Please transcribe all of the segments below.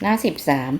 หน้าสิบสาม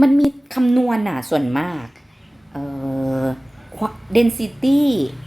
มันมีคำนวณน่ะส่วนมากเอ่อ density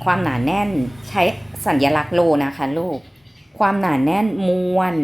ความหนาแน่นใช้สัญลักษณ์โลนะคะลูก ความหนาแน่นมวล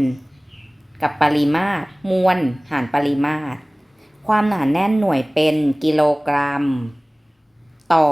กับปริมาตรมวลหารปริมาตร ความหนาแน่นหน่วยเป็นกิโลกรัม ต่อ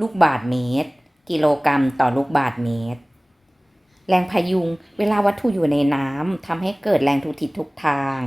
ลูกบาทเมตร กิโลกรัมต่อลูกบาทเมตร แรงพายุง เวลาวัตถุอยู่ในน้ำทำให้เกิดแรงทุกทิศทุกทาง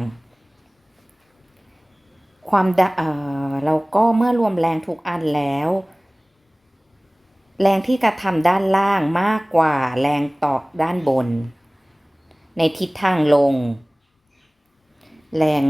ความดะเอ่อเราก็เมื่อรวมแรงทุกอันแล้ว แรงที่กระทำด้านล่างมากกว่าแรงต่อด้านบน ในทิศทางลง แรง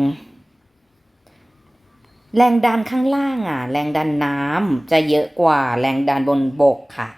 แรงดันข้างล่างอะ แรงดันน้ำจะเยอะกว่าแรงดันบนบกค่ะ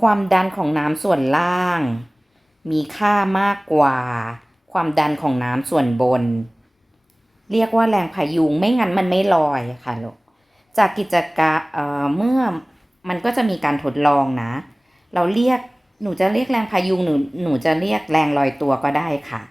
ความดันของน้ำส่วนล่าง มีค่ามากกว่า ความดันของน้ำส่วนบน เรียกว่าแรงพายุงไม่งั้นมันไม่ลอยค่ะลูกจากกิจกรรมเมื่อมันก็จะมีการทดลองนะ เราเรียกหนูจะเรียกแรงพายุงหนูหนูจะเรียกแรงลอยตัวก็ได้ค่ะ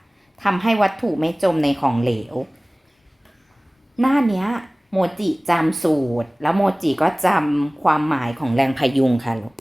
ทำให้วัตถุไม่จมในของเหลว หน้าเนี้ย โมจิจำสูตร แล้วโมจิก็จำความหมายของแรงพายุงค่ะลูก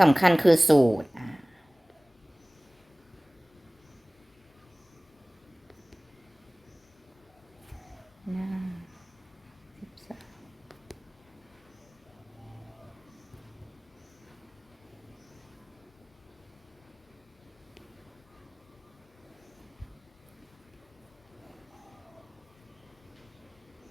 สำคัญคือสูตร